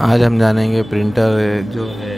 आज हम जानेंगे प्रिंटर जो है,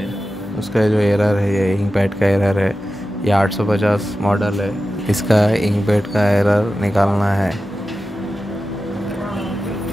उसका जो एरर है, ये इंक पैड का एरर है, ये 850 मॉडल है, इसका इंक पैड का एरर निकालना है।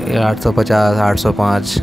ये 850 805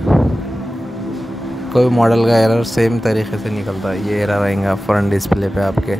कोई मॉडल का एरर सेम तरीके से निकलता है। ये एरर आएगा फ्रंट डिस्प्ले पे आपके।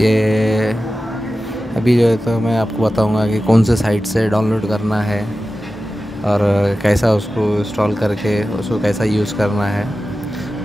ये अभी जो है तो मैं आपको बताऊँगा कि कौन से साइट से डाउनलोड करना है। और कैसा उसको इंस्टॉल करके उसको कैसा यूज़ करना है,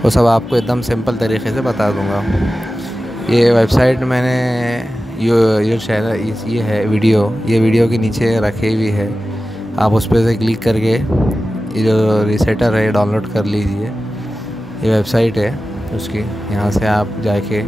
वो सब आपको एकदम सिंपल तरीके से बता दूँगा। ये वेबसाइट मैंने यो, ये चैनल ये है वीडियो ये वीडियो के नीचे रखे हुई है। आप उस पर से क्लिक करके ये जो रिसेटर है डाउनलोड कर लीजिए। ये वेबसाइट है उसकी, यहाँ से आप जाके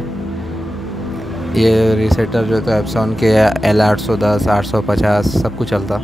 ये रिसेटर जो तो एप्सॉन के एल आठ सौ दस, आठ सौ पचास, सब कुछ चलता।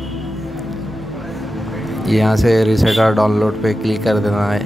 यहाँ से रिसेटर डाउनलोड पे क्लिक कर देना है।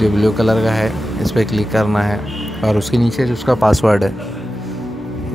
जो ब्लू कलर का है, इस पर क्लिक करना है। और उसके नीचे उसका पासवर्ड है।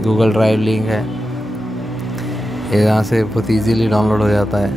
गूगल ड्राइव लिंक है। ये यहाँ से बहुत इजीली डाउनलोड हो जाता है।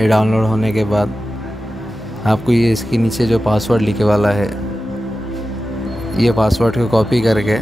ये डाउनलोड होने के बाद आपको ये इसके नीचे जो पासवर्ड लिखे वाला है, ये पासवर्ड को कॉपी करके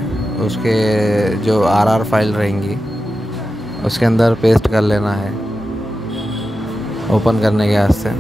उसके जो आर फ़ाइल रहेंगी, उसके अंदर पेस्ट कर लेना है। ओपन करने के वास्ते।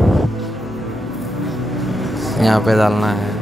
यहाँ पे डालना है।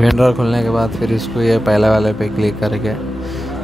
विंडोर खुलने के बाद फिर इसको ये पहले वाले पे क्लिक करके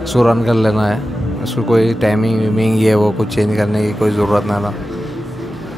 इसको रन कर लेना है। उसको कोई टाइमिंग वीमिंग ये वो कुछ चेंज करने की कोई ज़रूरत ना था।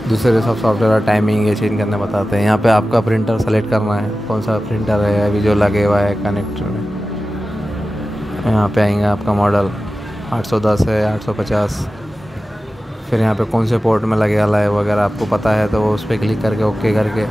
दूसरे सब सॉफ्टवेयर टाइमिंग ये चेंज करने बताते हैं। यहाँ पे आपका प्रिंटर सेलेक्ट करना है। कौन सा प्रिंटर है? अभी जो लगे हुआ है कनेक्ट में। यहाँ पे आएँगे आपका मॉडल 810 है 850 फिर यहाँ पे कौन से पोर्ट में लगे वाला है वगैरह आपको पता है तो उस पर क्लिक करके ओके करके।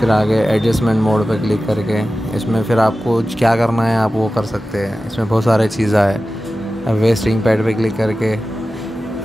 फिर आगे एडजस्टमेंट मोड पे क्लिक करके। इसमें फिर आपको क्या करना है, आप वो कर सकते हैं। इसमें बहुत सारे चीज़ें है। वेस्टिंग पैड पे क्लिक करके।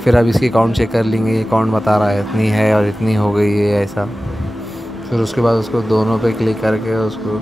फिर अब इसकी अकाउंट चेक कर लेंगे अकाउंट बता रहा है, इतनी है और इतनी हो गई है, ऐसा। फिर उसके बाद उसको दोनों पे क्लिक करके उसको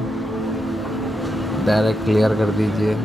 डायरेक्ट क्लियर कर दीजिए।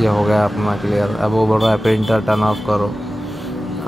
ये हो गया अपना क्लियर अब वो बोल रहा है प्रिंटर टर्न ऑफ़ करो।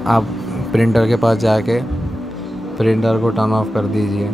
आप प्रिंटर के पास जाके प्रिंटर को टर्न ऑफ़ कर दीजिए।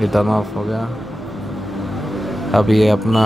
ये टर्न ऑफ़ हो गया। अब ये अपना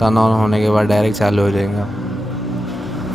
टर्न ऑन होने के बाद डायरेक्ट चालू हो जाएगा।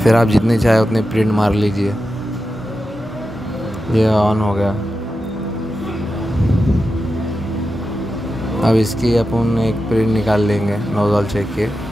फिर आप जितने चाहे उतने प्रिंट मार लीजिए। ये ऑन हो गया। अब इसकी अपन एक प्रिंट निकाल लेंगे, नोजल चेक के।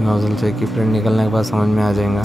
नोजल से की प्रिंट निकलने के बाद समझ में आ जाएगा।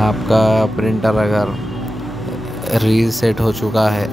आपका प्रिंटर अगर रीसेट हो चुका है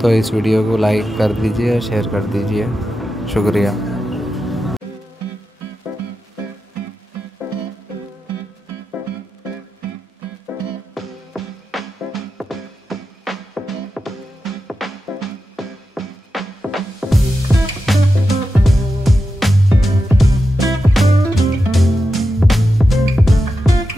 तो इस वीडियो को लाइक कर दीजिए और शेयर कर दीजिए। शुक्रिया।